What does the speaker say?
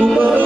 Uma